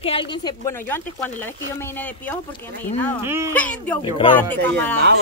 que alguien se... Bueno, yo antes cuando la vez que yo me llené de piojos porque me llenaba. Mm. Dios guarde, camarada.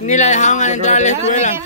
Ni la dejaban entrar a la escuela.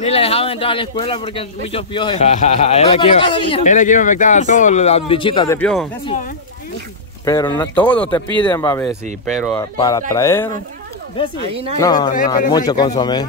Ni la dejaban entrar a la escuela porque muchos piojos. es la que iba- es la que iba a afectar a todas las bichitas de piojo. Pero no, todos te piden, va a ver, sí, pero para traer, no, no, mucho consomé.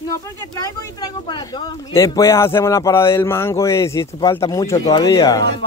No, porque traigo y traigo para todos. Mira, Después hacemos la parada del mango, y si esto falta mucho todavía.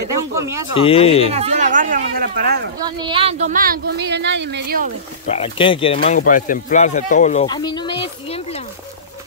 este es un comienzo. Sí. Nació la barra, vamos a la parada. Yo ni ando mango, mire, nadie me dio. ¿Para qué quiere mango? Para destemplarse todos los... A mí no me desiemplan.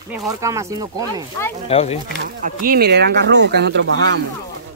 Mejor cama así no come. Eso sí. Aquí, mire, eran garrobos que nosotros bajamos.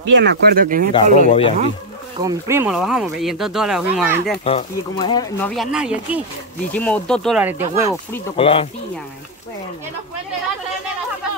Bien, me acuerdo que en esta Garrobo había ajá, aquí. Con mi primo lo bajamos y entonces todos los fuimos a vender. Ah. Y como no había nadie aquí, le hicimos dos dólares de huevo frito con tortilla.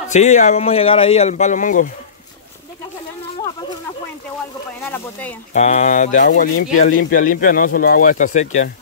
Sí, ya vamos a llegar ahí al palo mango. De casualidad no vamos a pasar una fuente o algo para llenar la botella. Ah, de agua limpia, limpia, limpia, no solo agua esta sequía.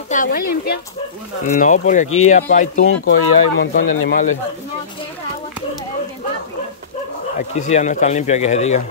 Está agua limpia. No, porque aquí ya hay tunco y hay un montón de animales. Aquí sí ya no es tan limpia que se diga.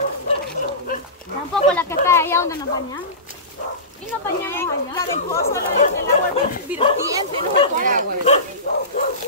Tampoco la que está allá donde nos bañamos. Y nos bañamos allá. La de coso, la del agua virtiente, no.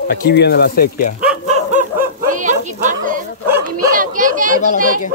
Aquí viene la sequía. Sí, aquí pasa eso. Y mira, aquí hay de este.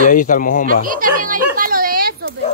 Y ahí está el mojón, va. aquí también hay un palo de eso, ve.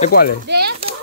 ¿De cuáles? De eso.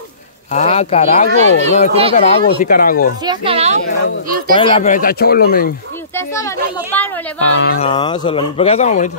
Ah, carago. No, este no es carago, sí carago. Sí, es carajo. Y usted, Pues la pero está cholo, men. y usted solo el mismo palo le va a Ajá, solo. ¿Por qué está tan bonito?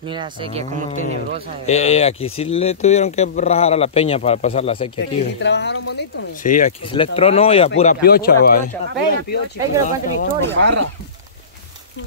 Mira la sequía como tenebrosa. Eh, eh, aquí sí le tuvieron que rajar a la peña para pasar la sequía aquí. ve. Trabajaron bonito. Sí, aquí se les tronó y a pura piocha, va.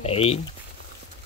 Ey.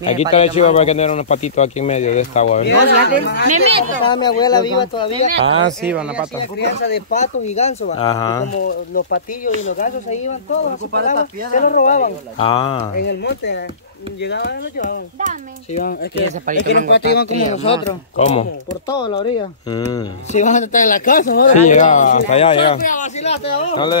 Aquí está la chiva para que tener unos patitos aquí en medio de esta agua. ¿ve? Me meto. Estaba mi abuela viva todavía. Ah, sí, van a pata. Crianza de patos y gansos. Ajá. Y como los patillos y los gansos se iban todos, se los robaban. Ah. En el monte, eh, llegaban y los llevaban. Dame. Sí, iban, es, que, es que los patos iban como nosotros, ¿Cómo? por toda la orilla. Mm. Se iban a estar en la casa, ¿no? Sí, llegaba hasta allá, llegaba. Siempre a vacilar hasta abajo. No le,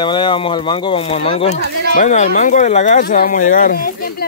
no le vamos al mango, vamos al mango. Bueno, al mango de la garza vamos a llegar.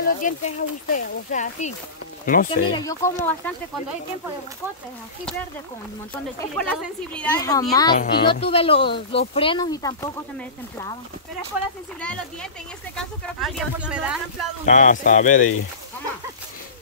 Los dientes a usted, o sea, así. No Que mire, sé. yo como bastante cuando hay tiempo de bocotes, así verde, con un montón de chile. Es por la sensibilidad Y de los jamás, dientes. y yo tuve los, los frenos y tampoco se me destemplaban. Pero es por la sensibilidad de los dientes. En este caso creo que sería por su edad. Ah, a saber. ¿y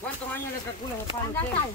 ¿Cuántos años le calcula de padre? Anda, sal.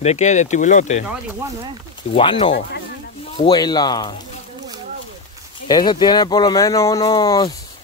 ¿De qué? ¿De tibulote? No, de igual, ¿no es? Iguano. Juela. Ese tiene por lo menos unos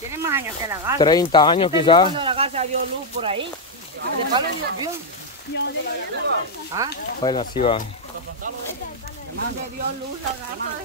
Tiene más años que la garza. 30 años quizás. Garza dio luz por ahí. De palo vio. Bueno, así va. Le dio luz la garza.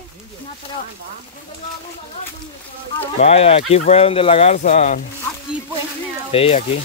Vaya, aquí fue donde la garza. Aquí pues. Sí, aquí.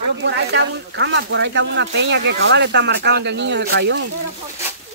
Pero por ahí está un, cama, por ahí está una peña que cabal está marcado donde el niño se cayó.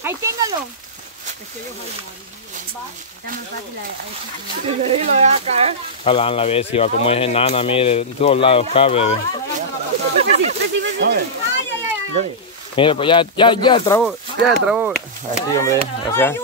Ahí téngalo. Está más fácil a, a A la vez iba como es enana, mire, en todos lados cabe. Mire, pues ya, ya, ya trabó, ya trabó. Así, hombre, gracias.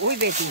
Uy, Betty.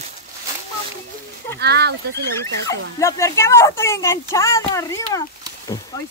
Ah, a usted sí le gusta eso. ¿va? Lo peor que abajo estoy enganchado arriba.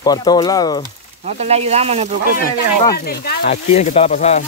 Por todos lados. Nosotros le ayudamos, no se preocupe. Aquí es que está la pasada.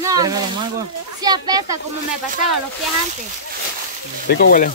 No, se apesta como me pasaba los pies antes. Rico huele. Así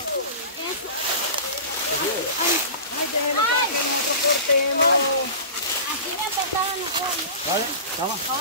me apestaban los pies.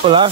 Hola.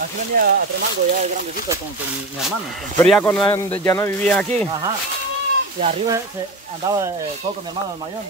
Aquí venía a Tremango ya de grandecito con, con mi, mi hermano. Pero ya cuando ya no vivían aquí. Ajá. Y arriba se andaba eh, todo con mi hermano el mayor.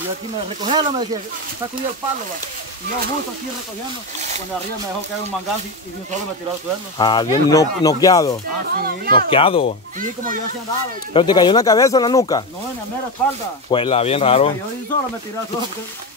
Y yo aquí me recogelo, me decía, sacudí el palo, va. Y yo justo aquí recogiendo, cuando arriba me dejó caer un mangazo y, de un solo me tiró al suelo. Ah, bien no, noqueado. Ah, sí. Noqueado. Sí, como yo así andaba. Pero te cayó en la cabeza o en la nuca. No, en la mera espalda. Huela, bien Me raro. cayó y solo me tiró al suelo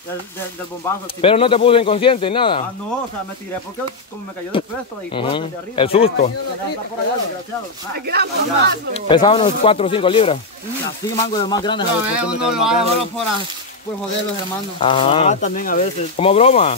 del, del, del bombazo. Pero no te puso inconsciente, Ah, nada. no, o sea, me tiré porque como me cayó después y Ujú. fuerte de arriba. El susto. Ya está por allá, el desgraciado. Ah, Pesaba unos 4 o 5 libras. Así mango de más grandes. me Uno cayó lo más hace grande. Por, joder los hermanos. Ah, Ajá. también a veces. Como broma.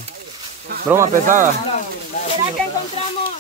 Broma pesada. ¿Será que encontramos?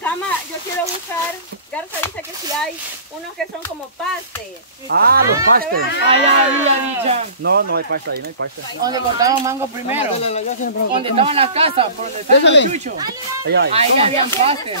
Cama, yo quiero buscar. Garza dice que si hay unos que son como pastes. Ah, los pastes. Dicha. No, no hay pasta ahí, no hay pasta. Donde cortaron mango primero. Donde estaba en la casa, por donde estaba el chucho. Hay. Ahí habían pastes.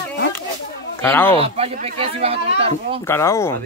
Carajo. Carajo.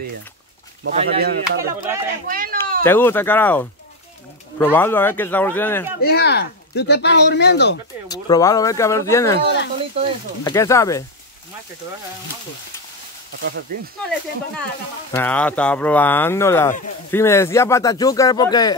Va a pasar bien en la tarde. Bueno, ¿Te gusta el carajo? Probalo a ver qué sabor tiene. Hija, si usted está durmiendo. Probalo a ver qué sabor tiene. ¿A qué sabe? no le siento nada. Ah, estaba probándola. Si me decía patachuca es porque...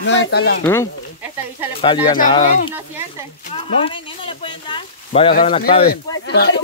no está la. ¿Mm? Esta bicha le puede dar no siente. ¿No? le pueden dar. Vaya, saben la clave.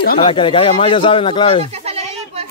A la que le caiga mal ya saben la clave. ¿Qué pues?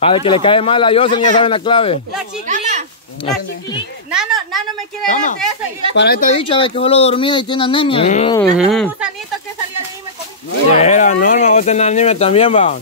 A la que le cae mal a Jocelyn ya saben la clave. La chiquilín. La chiquilín. Nano, Nano me quiere dar de eso. Para esta dicha ve que solo dormía y tiene anemia. Mm, gusanito que salía de ahí me comí. ujú. Era Norma, vos tenés anemia también, va.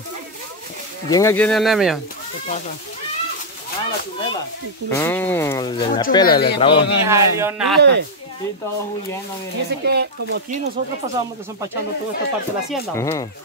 ¿Quién aquí tiene anemia? Mm, de la pela, del trabajo. Ni salió nada. Y todos huyendo. Dice que como aquí nosotros pasamos desempachando toda esta parte de la hacienda,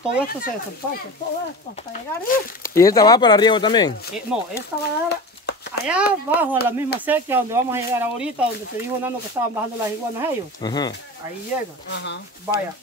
todo esto se desempacha, todo esto hasta llegar. ¿Y esta va para riego también? Eh, no, esta va a dar allá abajo a la misma sequía donde vamos a llegar ahorita, donde te dijo Nano que estaban bajando las iguanas ellos. Ahí llega. Vaya.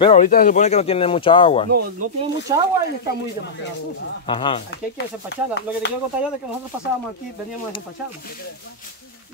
Pero ahorita se supone que no tiene mucha agua. No, no tiene mucha agua y está muy demasiado sucia. Ajá. Aquí hay que desempacharla. Lo que te quiero contar yo es que nosotros pasábamos aquí, veníamos a desempacharla.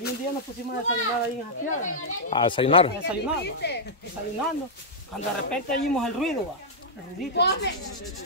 Y un día nos pusimos a desayunar ahí en Jaspiara. A desayunar. desayunando, desayunando, cuando de repente oímos el ruido, va, el ruidito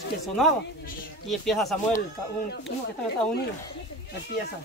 que sonaba, y empieza Samuel, un- uno que está en Estados Unidos, empieza,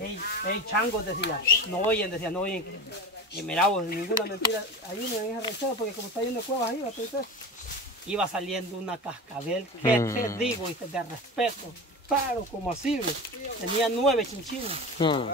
hey, hey, changos, decía, no oyen, decía, no oyen, y miramos, ninguna mentira, ahí en esa ranchera, porque como está yendo cuevas ahí, va, iba saliendo una cascabel, que te digo, y de respeto, pero como así, ve, tenía nueve chinchinas, Hmm.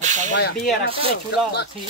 cascabel, viera, qué chulada, sí.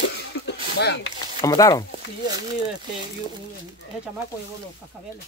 ¿Lo mataron? Sí, ahí este, y un- ese chamaco llegó los cascabeles.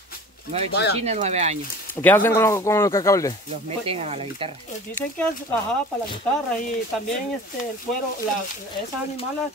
Nueve chichines, nueve años. ¿Qué hacen con los, con los meten a la guitarra. Pues dicen que es ajá, para la guitarra y también este, el cuero, la, esas animales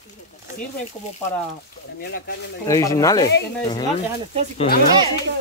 sirven como para... como Medicinales. para- es medicinal, es anestésico. Así que-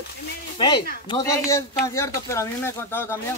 Hey, no sé si es tan cierto, pero a mí me ha contado también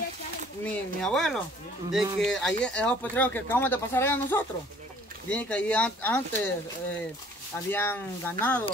mi, mi abuelo de que ahí esos potreros que acabamos de pasar allá nosotros. Dicen que ahí an- antes eh, habían ganado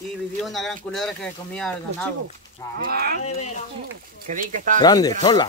y vivía una gran culebra que comía el ganado. Creí que estaba, Grande, sola.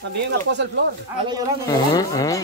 También la posa el flor. Llorando.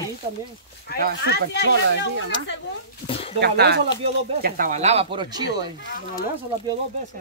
Sí, también. estaba súper chola, decía, ¿no? Don Alonso la vio dos Que veces. hasta balaba puro chivo. eh. Don Alonso la vio dos veces.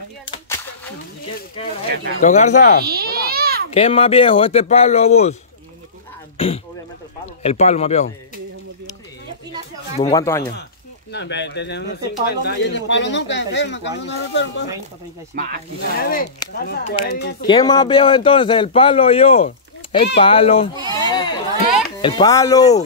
Don Garza, ¿qué es más viejo, este palo o vos? Obviamente el palo. El palo más viejo. ¿Con cuántos años? No, en vez de tener unos Este palo 50 Y años. el palo nunca enferma, cuando no lo enferma. 30, 35. Más, ¿Quién más viejo entonces, el palo o yo? El palo. El palo.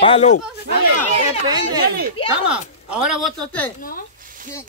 Palo. Depende. Ahora vota usted.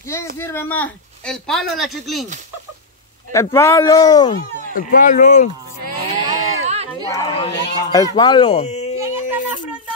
¿Quién, sirve más? ¿El palo o la chiclín? El palo. El palo. El palo. ¿Quién está palo o yo?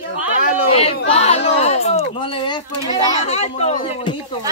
Yo o yo. El palo. No le ves, pues mira, cómo lo ve bonito.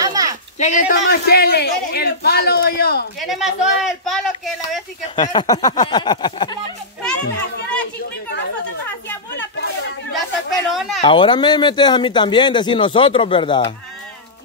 ¿Quién está más chele? ¿El palo o yo? Tiene más hojas el palo que la vez y que. Espérame, la pero nosotros nos hacíamos bola, pero ya soy pelona. Ahora me metes a mí también, decir nosotros, ¿verdad?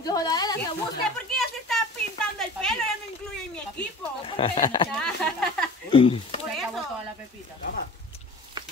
Yo la segunda. ¿Usted por qué ya se está pintando el pelo? Ya no incluye en mi equipo. Por eso.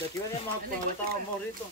De aquí veníamos a, cuando estábamos morritos,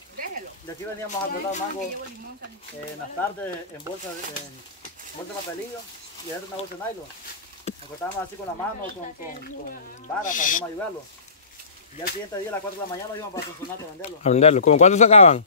de aquí veníamos a cortar mango eh, en las tardes en bolsa de, en bolsa de papelillo y era una bolsa de nylon. Nos cortábamos así con la mano, con, con, con vara para no ayudarlo. Y al siguiente día a las 4 de la mañana lo íbamos para Sonsonate a venderlo. A venderlo. ¿Cómo cuánto sacaban?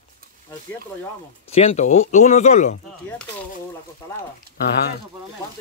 Al ciento lo llevamos. Ciento. ¿U- ¿Uno solo? Un ciento o la costalada. Ajá.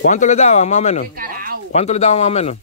¿Cuánto le daban más o menos? ¿Cuánto le daban más o menos?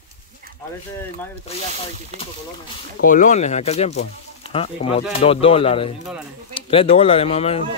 A veces el traía hasta 25 colones. Colones en aquel tiempo. Ah, como dos dólares. Tres dólares más o menos.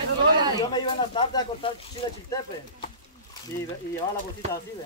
Yo me iba en la tarde a cortar chile chiltepe y, y llevaba las bolsitas así, ¿ve?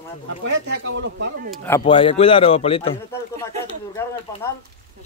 Más. Pues este se acabó los palos, mi. Ah, pues hay que cuidar, oh, palito. Ahí está con la casa, me hurgaron el panal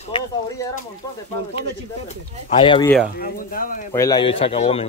Toda esa orilla era un montón de palos. Montón de. Ahí había. En- Pues la yo se acabó, men.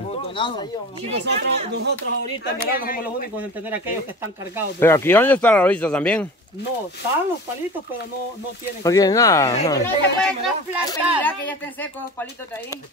Y nosotros, nosotros ahorita en verano somos los únicos en tener aquellos que están cargados. Pero aquí donde está la ahorita también. No, están los palitos, pero no, no tienen. No tiene nada. No se puede trasplantar. que ya estén secos los palitos de ahí.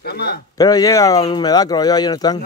Pero llega a humedad, creo yo, ahí no están.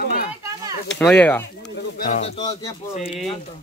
No llega. Recupérate todo el tiempo. tanto.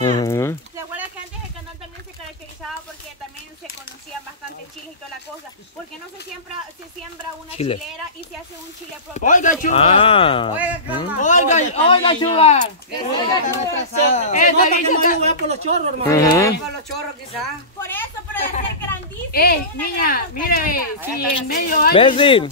Ujú. ¿Se acuerda que antes el canal también se caracterizaba porque también se conocían bastante chiles y toda la cosa? Porque no se siembra, se siembra una Chile. chilera y se hace un chile propio. Oiga, chugar. Ah. Oiga, oiga, chugar. Se nota que no huevo por los chorros, hermano. Con los chorros quizás. Por eso, pero de ser grandísimo. Eh, niña, mire, si en medio hay... Bessie,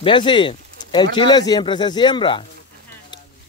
Bessie, el chile siempre se siembra.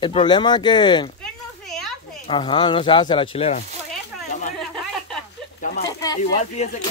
El problema es que, ¿Qué no se hace? ajá, no se hace la chilera. Por eso, de ser la fábrica. Cama, igual fíjese que,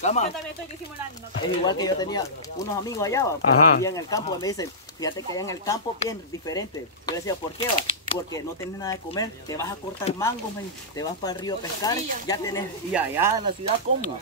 cama, Yo también estoy disimulando. es igual que yo tenía unos amigos allá, va, vivían en el campo, me dicen, fíjate que allá en el campo bien diferente. Yo decía, ¿por qué va? Porque no tenés nada de comer, te vas a cortar mangos, te vas para el río a pescar, ya tenés, y allá en la ciudad, ¿cómo?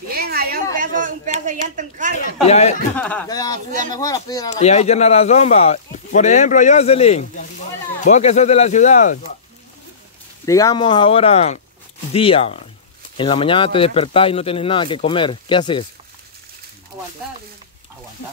Bien, allá un pedazo, un pedazo de llanta en carga. Y ahí, tiene razón, va. Por ejemplo, Jocelyn, vos que sos de la ciudad, digamos ahora día. En la mañana te despertás y no tienes nada que comer, ¿qué haces? Aguantar,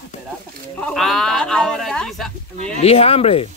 esperar. que- Ah, ahora quizá... Dije hambre,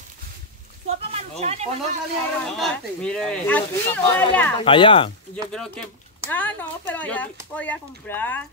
Sopa maruchana. O no salía a reventarte. mire, Aquí o allá. allá. yo creo que... Ah, no, pero allá podía comprar.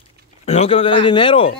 No, que no tenés dinero.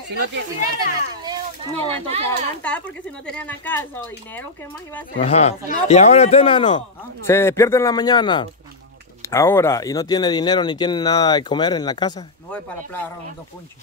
No, entonces aguantar porque si no tenían a casa o dinero, ¿qué más iba a hacer? Ajá. Y ahora usted, nano, se despierta en la mañana, ahora, y no tiene dinero ni tiene nada de comer en la casa, Me voy para la playa con dos punches.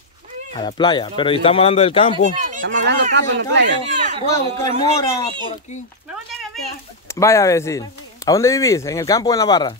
a la playa. Pero y estamos hablando del campo. Estamos hablando campo en la playa. Voy a buscar mora por aquí. Pregúntame a mí. Vaya, vecino. ¿A dónde vivís? ¿En el campo o en la barra?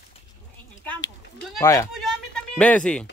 En el campo. Vaya. Yo a mí también. Besi,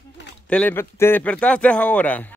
te, le- te despertaste ahora